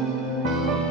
Música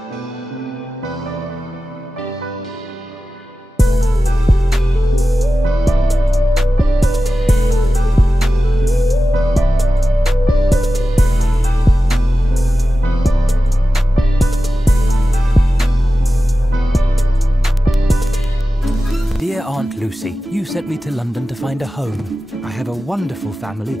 Dear Aunt Lucy, you sent me to London to find a home. I have a wonderful family.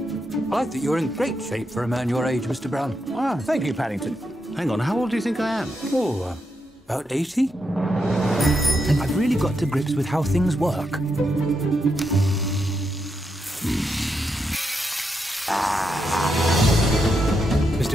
I think you're in great shape for a man your age, Mr. Brown. Ah, thank you, Paddington. Hang on, how old do you think I am? Oh, uh, about 80? And I've really got to grips with how things work. Mr.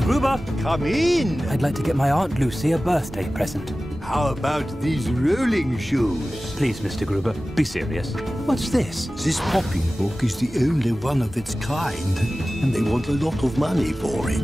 Gruber, Come in. I'd like to get my Aunt Lucy a birthday present. How about these rolling shoes? Please, Mr. Gruber, be serious. What's this? This pop-up book is the only one of its kind, and they want a lot of money for it.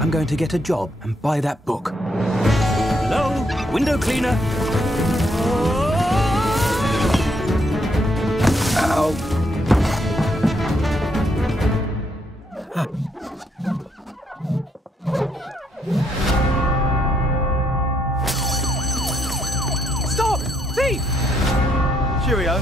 I'm going to get a job and buy that book. Hello? Window cleaner? Ow! Stop! Thief! Cheerio.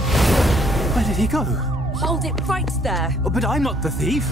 Where did he go? Hold it right there. Oh, but I'm not the thief.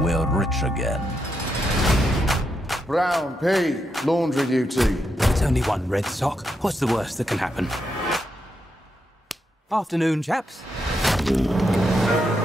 We're rich again. Brown P, laundry duty. It's only one red sock. What's the worst that can happen? Afternoon, chaps.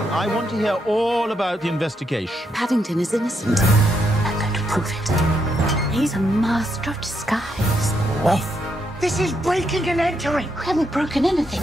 I want to hear all about the investigation. Paddington is innocent. I'm going to prove it. He's a master of disguise. This is breaking and entering. We haven't broken anything.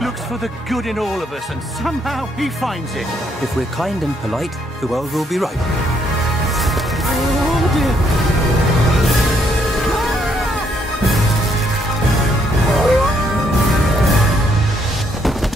Looks for the good in all of us, and somehow he finds it. If we're kind and polite, the world will be right.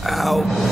Ow.